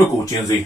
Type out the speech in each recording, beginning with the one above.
မကူကျင်းစေး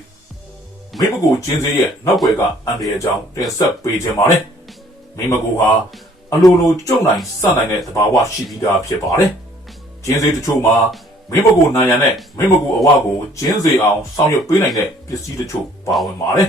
မိမကူကျင်းစေးရဲ့နောက်ွယ်ကအန်ဒီရဲ့အကြောင်းတင်ဆက်ပေးခြင်းပါတယ်မိမကူဟာအလိုလိုကြုံနိုင်စနိုင်တဲ့သဘာဝရှိပြီးသားဖြစ်ပါတယ်ကျင်းစေးတချို့မှာမိမကူနာရံနဲ့မိမကူအဝကိုကျင်းစေအောင်ဆောင်ရွက်ပေးနိုင်တဲ့ပစ္စည်းတချို့ပါဝင်ပါတယ်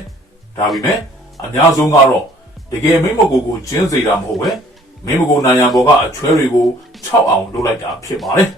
ဒါပေမဲ့အများဆုံးကတော့တကယ်မိမကူကိုကျင်းစေတာမဟုတ်ပဲမိမကူနာရံပေါ်ကအချွဲတွေကို၆အောင်လုပ်လိုက်တာဖြစ်ပါတယ်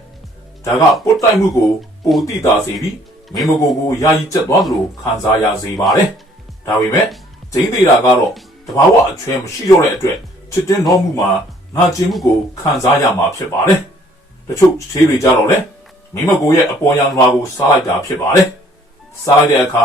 ဒါကပုတ်တိုက်မှုကိုပိုတိတာစေပြီး မင်းမကိုကိုယာယီကျက်သွားသလိုခံစားရစေပါတယ်။ဒါပေမဲ့ဂျိန်းသေးတာကတော့တဘာဝအချွဲမရှိတော့တဲ့အတွက်ချစ်တင်းတော်မှုမှာနာကျင်မှုကိုခံစားရမှာဖြစ်ပါတယ်။တချို့သေးတွေကြတော့လေမင်းမကိုရဲ့အပေါ်ယံလွာကိုစားလိုက်တာဖြစ်ပါတယ်။စားလိုက်တဲ့အခါ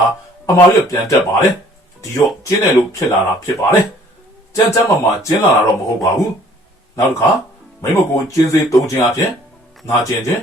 အမာရွက်ပြန်တက်ပါတယ်။ဒီတော့ကျင်းတယ်လို့ဖြစ်လာတာဖြစ်ပါတယ်။ကြမ်းကြမ်းမှမှကျင်းလာတာတော့မဟုတ်ပါဘူး။နောက်တစ်ခါမင်းမကိုကျင်းစေးသုံးခြင်းအပြင်နာကျင်ခြင်း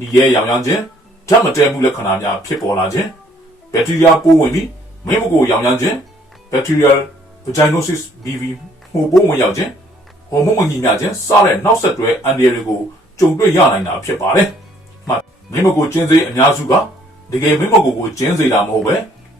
ညီရဲရောင်ရောင်ခြင်း ဓာတ်မတည့်မှုလက္ခဏာများဖြစ်ပေါ်လာခြင်းဘက်တီးရီးယားပိုးဝင်ပြီးမိမကိုရောင်ရမ်းခြင်း bacterial vaginosis BV ဟိုပိုးဝင်ရောက်ခြင်းဟော်မုန်းမညီမျှခြင်းစတဲ့နောက်ဆက်တွဲအန္တရာယ်တွေကိုကြုံတွေ့ရနိုင်တာဖြစ်ပါတယ်။မှမိမကိုကျင်းစေးအများစုကတကယ်မိမကိုကိုကျင်းစေတာမဟုတ်ပဲ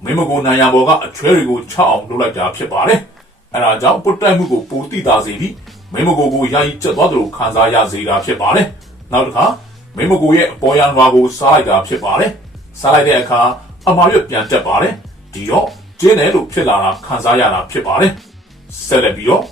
မိမကိုနိုင်ရပေါ်ကအချွဲတွေကိုချအောင်လုပ်လိုက်တာဖြစ်ပါတယ်။အဲဒါကြောင့်ပုတ်တိုက်မှုကိုပိုတိတာစေပြီးမိမကိုကိုယာယီကျက်သွားသလိုခံစားရစေတာဖြစ်ပါတယ်။နောက်တစ်ခါ မင်းမကိုရဲ့အပေါ်ယံလွာကိုစားလိုက်တာဖြစ်ပါတယ်။စားလိုက်တဲ့အခါအမာရွက်ပြန်တက်ပါတယ်။ဒီတော့ကျင်းတယ်လို့ဖြစ်လာတာခံစားရတာဖြစ်ပါတယ်။ဆက်လက်ပြီးတော့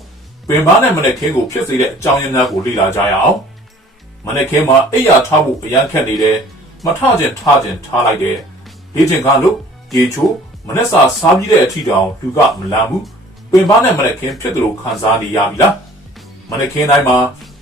ပင်ပန်းနဲ့မနေ့ခင်းကိုဖြစ်စေတဲ့အကြောင်းရင်းများကိုလေ့လာကြရအောင်။မနေ့ခင်းမှာအိယာထားဖို့အရန်ခက်နေတယ်။မထခြင်းထားခြင်းထားလိုက်တယ်။လေ့ကျင့်ခါလို့ကြေချိုးမနေ့စာစားပြီးတဲ့အထီတောင်လူကမလန့်ဘူး။ပင်ပန်းနဲ့မနေ့ခင်းဖြစ်တယ်လို့ခံစားနေရပြီလား။မနေ့ခင်းတိုင်းမှာ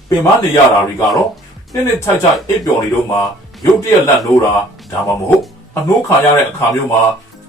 ပင်ပန်းနေရတာတွေကတော့ နှစ်နှစ်ထိုက်ထိုက်အိပ်ပျော်နေတော့မှရုတ်တရက်လက်နိုးတာဒါမှမဟုတ်အနှိုးခါရတဲ့အခါမျိုးမှာ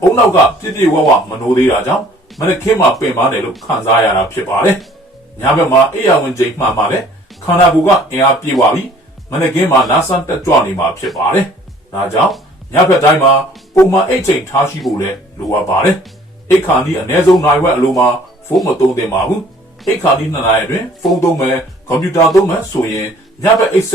အုံနောက်ကပြည့်ပြည့်ဝဝမနိုးသေးတာကြောင့်မနက်ခင်းမှာပင်ပန်းတယ်လို့ခံစားရတာဖြစ်ပါတယ်။ညဘက်မှာအိယာဝင်ချိန်မှမှလည်းခန္ဓာကိုယ်ကအင်အားပြေဝပြီးမနက်ခင်းမှာလာဆန်းတက်ကြွနေမှာဖြစ်ပါတယ်။ဒါကြောင့်ညဘက်တိုင်းမှာပုံမှန်အိတ်ချိန်ထားရှိဖို့လည်းလိုအပ်ပါတယ်။အိတ်ခါနီးအ ਨੇ ဆုံးနိုင်ဝက်အလိုမှာဖုန်းမသုံးသင့်ပါဘူး။အိတ်ခါနီးနှစ်နာရီအတွင်းဖုန်းသုံးမယ်ကွန်ပျူတာသုံးမယ်ဆိုရင် ညဘက်အိတ်ဆ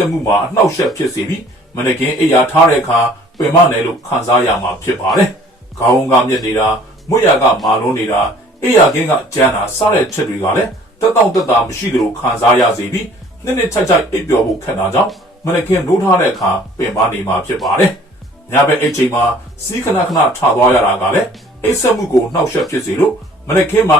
က်မှုမှာအနှောက်အယှက်ဖြစ်စေပြီးမနကင်းအိယာထားတဲ့အခါပင်မနယ်လို့ခံစားရမှာဖြစ်ပါတယ်။ခေါင်းကမြက်နေတာမွေရကမာလုံးနေတာအိယာကင်းကကြမ်းတာစတဲ့ချက်တွေကလည်းတက်တောင့်တက်တာမရှိသလိုခံစားရစေပြီးနှစ်နှစ်ချိုက်ချိုက်အိပ်ပျော်ဖို့ခက်တာကြောင့်မနကင်းနိုးထားတဲ့အခါပင်မနေမှာဖြစ်ပါတယ်။ညဘက်အိတ်ချိန်မှာစီးခဏခဏထသွားရတာကလည်းအိတ်ဆက်မှုကိုနှောက်ယှက်ဖြစ်စေလို့မနက်ခင်းမှာ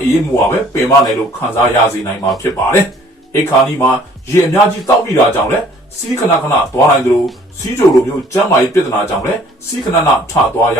အေးမှုပါပဲပင်မနယ်လို့ခံစားရစေနိုင်မှာဖြစ်ပါတယ်။အိတ်ခါနီမှာ ရေအများကြီးတောက်မိတာကြောင့်လည်းစီးခဏခဏသွားနိုင်သလိုစီးကြိုလိုမျိုးကျန်းမာရေးပြဿနာကြောင့်လည်းစီးခဏခဏထသွားရ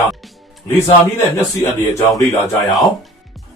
လေဆာမီးနဲ့မျက်စိအန္တရာယ်ကြောင့်လေ့လာကြရအောင်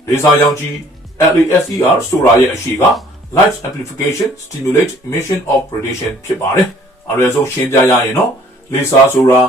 လေဆာရောင်ကြီး LASER ဆိုတာရဲ့အရှိက light amplification stimulate emission of radiation ဖြစ်ပါတယ်အရွယ်ဆုံးရှင်းပြရရင်တော့လေဆာဆိုတာ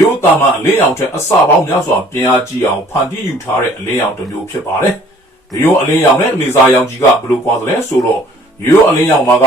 ရိုးသားမှအလင်းရောင်ထက်အစပေါင်းများစွာပြင်အားကြီးအောင်ဖန်တီးယူထားတဲ့အလင်းရောင်တစ်မျိုးဖြစ်ပါတယ်ရိုးအလင်းရောင်နဲ့လေဆာရောင်ကြီးကဘယ်လိုကွာသလဲဆိုတော့ရိုးအလင်းရောင်မှာက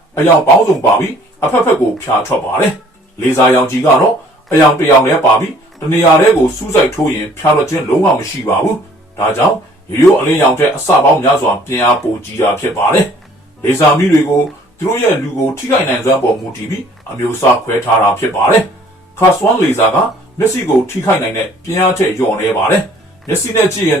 အယောင်ပေါင်းစုံပါပြီးအဖက်ဖက်ကိုဖြာထွက်ပါတယ်။လေဆာရောင်ကြီးကတော့အယောင်တစ်ယောင်လည်းပါပြီးတနေရာတဲကိုစူးစိုက်ထိုးရင်ဖြာထွက်ခြင်းလုံးဝမရှိပါဘူး။ဒါကြောင့်ရိုးရိုးအလင်းရောင်တဲ့အစပေါင်းများစွာပြင်အားပိုကြီးတာဖြစ်ပါတယ်။လေဆာမီးတွေကိုသူတို့ရဲ့လူကိုထိခိုက်နိုင်စွမ်းပေါ်မူတည်ပြီးအမျိုးအစားခွဲထားတာဖြစ်ပါတယ်။ Class 1လေဆာကမျက်စိကိုထိခိုက်နိုင်တဲ့ပြင်အားထက်လျော့နေပါတယ်။မျက်စိနဲ့ကြည့်ရင်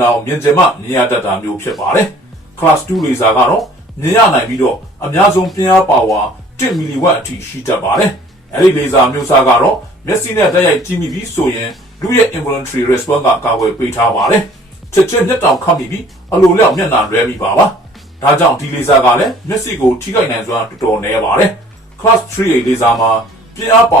တော့မြင်ကြမှမြင်ရတတ်တာမျိုးဖြစ်ပါတယ်။ Class 2လေဆာကတော့ မြင်ရနိုင်ပြီးတော့အများဆုံးပြင်းအားပါဝါ1မီလီဝတ်အထိရှိတတ်ပါတယ်။အဲဒီလေဆာမျိုးစားကတော့မျက်စိနဲ့တိုက်ရိုက်ကြည့်မိပြီးဆိုရင်လူရဲ့ involuntary response ကကာကွယ်ပေးထားပါတယ်။ချက်ချင်းမျက်တောင်ခတ်မိပြီးအလိုလျောက်မျက်နှာလွဲမိပါပါ။ဒါကြောင့်ဒီလေဆာကလည်းမျက်စိကိုထိခိုက်နိုင်စွမ်းတော်တော်နည်းပါတယ်။ class 3လေဆာမှာပြင်းအားပါ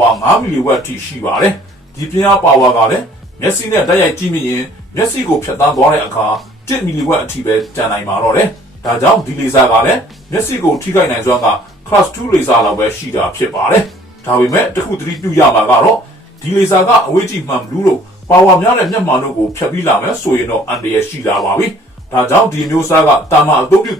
ဝါ9မီလီဝတ်အထိရှိပါတယ်။ဒီပြင်းအားပါဝါကလည်းမျက်စိနဲ့တိုက်ရိုက်ကြည့်မိရင်မျက်စိကိုဖြတ်သန်းသွားတဲ့အခါ1မီလီဝတ်အထိပဲကျန်နိုင်ပါတော့တယ်။ ဒါကြောင့်ဒီလေဆာကလည်းမျက်စိကိုထိခိုက်နိုင်စွမ်းက class 2လေဆာလောက်ပဲရှိတာဖြစ်ပါတယ်။ဒါပေမဲ့တခုသတိပြုရမှာကတော့ဒီလေဆာကအဝေးကြည့်မှန်ဘူးလို့ပါဝါများတဲ့မျက်မှန်တို့ကိုဖြတ်ပြီးလာမယ်ဆိုရင်တော့အန်တရရှိလာပါပြီ။ဒါကြောင့်ဒီမျိုးစားကတာမအသုံးပြု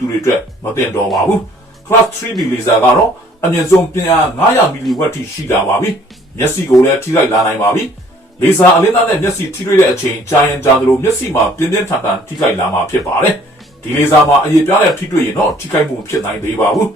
သူတွေအတွက်မတင်တော်ပါဘူး။ class 3လေဆာကတော့အမြင့်ဆုံးပြင်းအား900မီလီဝတ်ထိရှိလာပါပြီ။မျက်စိကိုလည်းထိခိုက်လာနိုင်ပါပြီ။လေဆာအလင်းသားနဲ့မျက်စိထိတွေ့တဲ့အချိန်ကြာရင်ကြာသလိုမျက်စိမှာပြင်းပြင်းထန်ထန်ထိခိုက်လာမှာဖြစ်ပါတယ်။ ဒီလေဆာမှာအရေးပြားတဲ့ထိတွေ့ရင်တော့ထိခိုက်မှုဖြစ်နိုင်သေးပါဘူး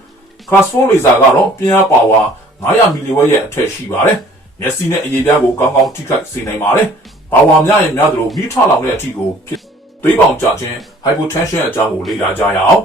class 4လေဆာကတော့ပြင်းအားပါဝါ900မီလီဝတ်ရဲ့အထက်ရှိပါတယ်မျက်စိနဲ့အရေးပြားကိုကောင်းကောင်းထိခိုက်စေနိုင်ပါတယ်ဘာဝများရင်များသလိုမိထလောင်တဲ့အထိကိုဖြစ်သွေးပေါင်ကျခြင်း hypotension အကြောင်းကိုလေ့လာကြရအောင်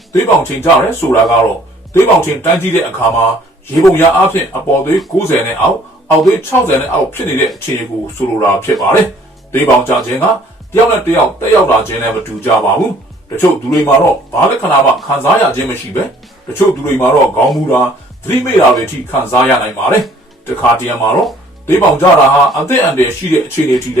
သွေးပေါင်ချိန်ကြရဲဆိုတာကတော့သွေးပေါင်ချိန်တိုင်းကြည့်တဲ့အခါမှာရေပုံရအဖြစ်အပေါ်သွေး90နဲ့အောက်အောက်သွေး60နဲ့အောက်ဖြစ်နေတဲ့အခြေအနေကိုဆိုလိုတာဖြစ်ပါတယ်သွေးပေါင်ကျခြင်းကတယောက်နဲ့တယောက်တက်ရောက်လာခြင်းနဲ့မတူကြပါဘူး တချို့သူတွေမှာတော့ဘာလက္ခဏာမှခံစားရခြင်းမရှိပဲတချို့သူတွေမှာတော့ခေါင်းမူတာသတိမေ့တာတွေအထိခံစားရနိုင်ပါတယ်တခါတရံမှာတော့သွေးပေါင်ကျတာဟာအသက်အန္တရာယ်ရှိတဲ့အခြေအနေထိလ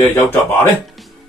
ည်းရောက်တတ်ပါတယ်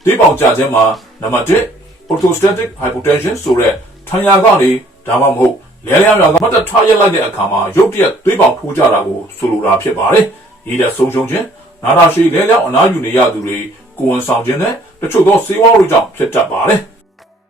သွေးပေါင်ကျခြင်းမှာနံပါတ်1 orthostatic hypotension ဆိုတဲ့ထံရကနေဒါမှမဟုတ်လဲလျားများကမတ်တထားရက်လိုက်တဲ့အခါမှာရုတ်တရက်သွေးပေါင်ထိုးကြတာကိုဆိုလိုတာဖြစ်ပါတယ်။ရည်တဲ့ဆုံးရှုံးခြင်းနာတာရှိလဲလျားအနားယူနေရသူတွေကိုယ်ဝန်ဆောင်ခြင်းနဲ့တချို့သောဆေးဝါးတွေကြောင့်ဖြစ်တတ်ပါတယ်။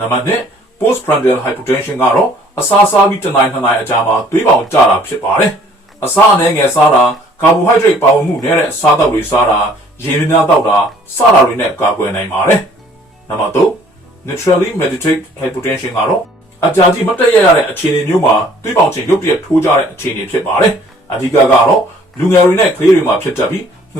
နံပါတ်2 postprandial hypotension ကတော့အစာစားပြီးတစ်နိုင်နှစ်နိုင်အကြာမှာသွေးပေါင်ကျတာဖြစ်ပါတယ်။အစာအနေငယ်စားတာကာဘိုဟိုက်ဒရိတ်ပါဝင်မှုနည်းတဲ့အစားအသောက်တွေစားတာရေများများတောက်တာစတာတွေနဲ့ကာကွယ်နိုင်ပါတယ်။နံပါတ်3 naturally meditate hypotension ကတော့အကြာကြီးမတက်ရရတဲ့အခြေအနေမျိုးမှာသွေးပေါင်ချိန်ရုပ်တရက်ထိုးကြတဲ့အခြေအနေဖြစ်ပါတယ်။အဓိကကတော့လူငယ်တွေနဲ့ကလေးတွေမှာဖြစ်တတ်ပြီးနှ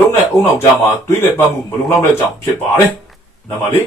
လုံးနဲ့အုံနောက်ကြားမှာသွေးလက်ပတ်မှုမလုံလောက်တဲ့ကြောင့်ဖြစ်ပါတယ်။နံပါတ်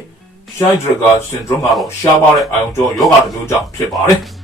၄ Scheidegger syndrome ကတော့ရှားပါတဲ့အာယုံကြောယောဂတစ်မျိုးကြောင့်ဖြစ်ပါတယ်။